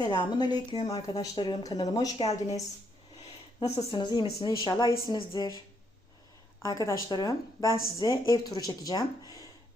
Selamun Aleyküm arkadaşlarım. Kanalıma hoş geldiniz. Nasılsınız? iyi misiniz? İnşallah iyisinizdir. Arkadaşlarım ben size ev turu çekeceğim.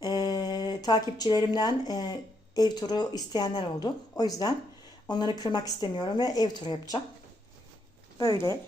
Ee, takipçilerimden e, ev turu isteyenler oldu. O yüzden onları kırmak istemiyorum ve ev turu yapacağım. Böyle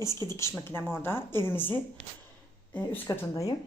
eski dikiş makinem orada. Evimizi e, üst katındayım.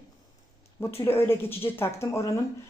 Bu tülü öyle geçici taktım. Oranın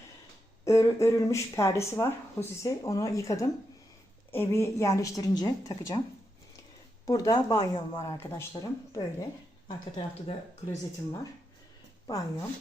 ör- örülmüş perdesi var. Husisi onu yıkadım. Evi yerleştirince takacağım. Burada banyom var arkadaşlarım. Böyle. Arka tarafta da klozetim var. Banyom.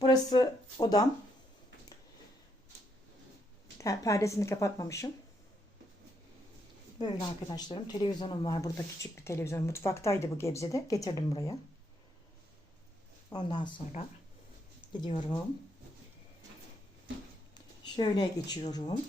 Burası odam. Perdesini kapatmamışım. Böyle arkadaşlarım. Televizyonum var. Burada küçük bir televizyon. Mutfaktaydı bu Gebze'de. Getirdim buraya. Ondan sonra gidiyorum. Şöyle geçiyorum.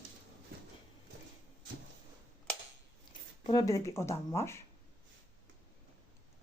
Burada bir, bir odam var.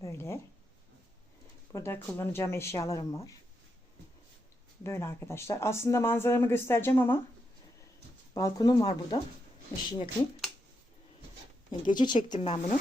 Böyle. Burada kullanacağım eşyalarım var. Böyle arkadaşlar. Aslında manzaramı göstereceğim ama balkonum var burada. Işığı yakayım. Gece çektim ben bunu.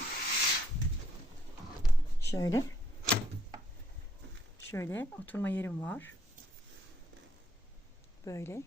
Şöyle. Şöyle oturma yerim var. Böyle.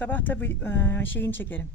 Sabah da bir e, şeyini çekerim.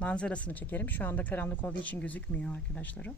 Manzarasını çekerim. Şu anda karanlık olduğu için gözükmüyor arkadaşlarım.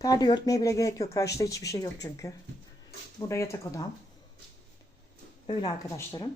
Perde örtmeye bile gerek yok. Karşıda hiçbir şey yok çünkü. Burada yatak odam. Öyle arkadaşlarım.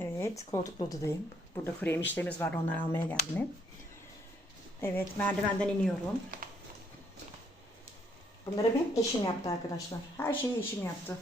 Evet, koltuklu odadayım. Burada kuru yemişlerimiz var, onları almaya geldim. Evet, merdivenden iniyorum. Bunları benim eşim yaptı arkadaşlar. Her şeyi eşim yaptı.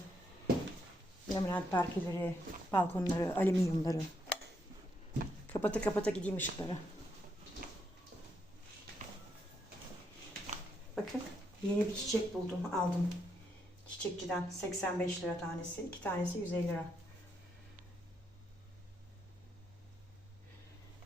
Laminat parkeleri, balkonları, alüminyumları. Kapata kapata gideyim ışıkları. Bakın yeni bir çiçek buldum, aldım. Çiçekçiden 85 lira tanesi. iki tanesi 150 lira.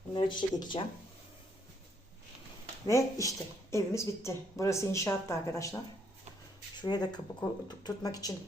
Bunlara çiçek ekeceğim. Ve işte evimiz bitti. Burası inşaattı arkadaşlar. Şuraya da kapı tutmak için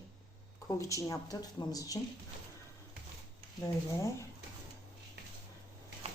kol için yaptı. Tutmamız için. Böyle.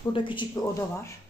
Burada küçük bir oda var.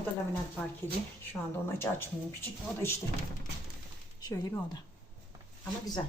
Oda laminat parkeli. Şu anda onu hiç açmayayım. Küçük bir oda işte. Şöyle bir oda. Ama güzel.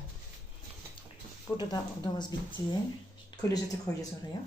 Burada da odamız bitti. Klozeti koyacağız oraya.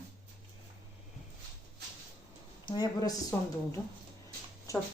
Ve burası son doldu.